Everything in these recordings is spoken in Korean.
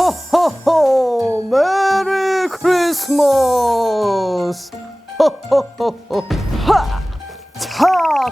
호호호 메리 크리스마스 호호호호 하! 자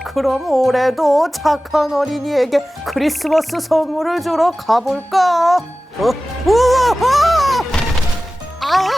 그럼 올해도 착한 어린이에게 크리스마스 선물을 주러 가볼까 어? 우와 아유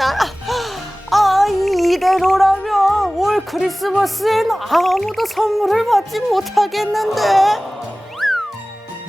아, 아 이대로라면 올 크리스마스엔 아무도 선물을 받지 못하겠는데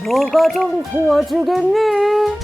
너가 좀 도와주겠니?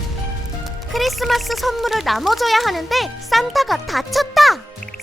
크리스마스 선물을 나눠줘야 하는데 산타가 다쳤다.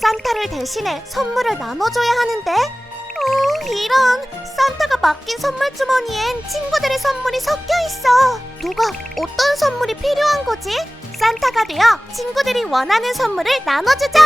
산타를 대신해 선물을 나눠줘야 하는데 어 이런 산타가 맡긴 선물 주머니엔 친구들의 선물이 섞여 있어. 누가 어떤 선물이 필요한 거지? 산타가 되어 친구들이 원하는 선물을 나눠주자.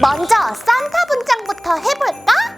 먼저 산타 분장부터 해볼까?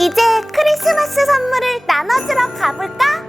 이제 크리스마스 선물을 나눠주러 가볼까?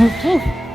うん。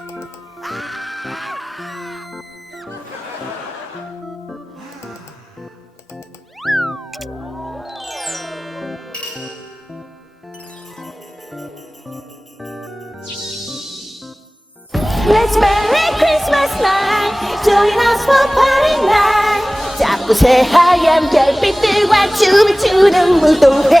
Party night! 자꾸 새하얀 별빛들과 춤을 추는 무도회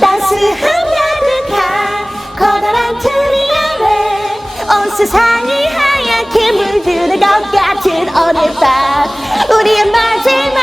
따스한 가득한 커다란 트리 아래. 온 세상이 하얗게 물드는 것 같은 오늘 밤. 우리의 마지막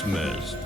Christmas.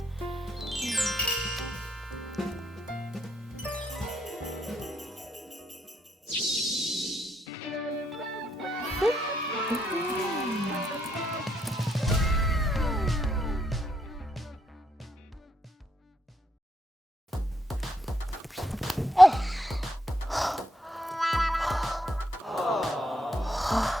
Oh.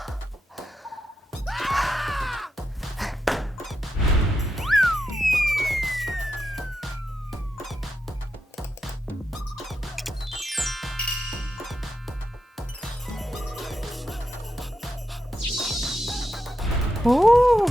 오!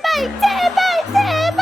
제발 제발 제발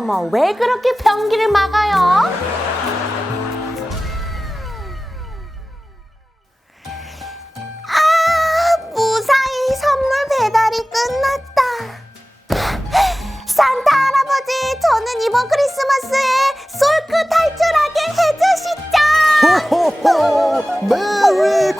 어머, 왜 그렇게 변기를 막아요? 아, 무사히 선물 배달이 끝났다. 산타 할아버지, 저는 이번 크리스마스에 솔크 탈출하게 해주시죠. 호호호! 메리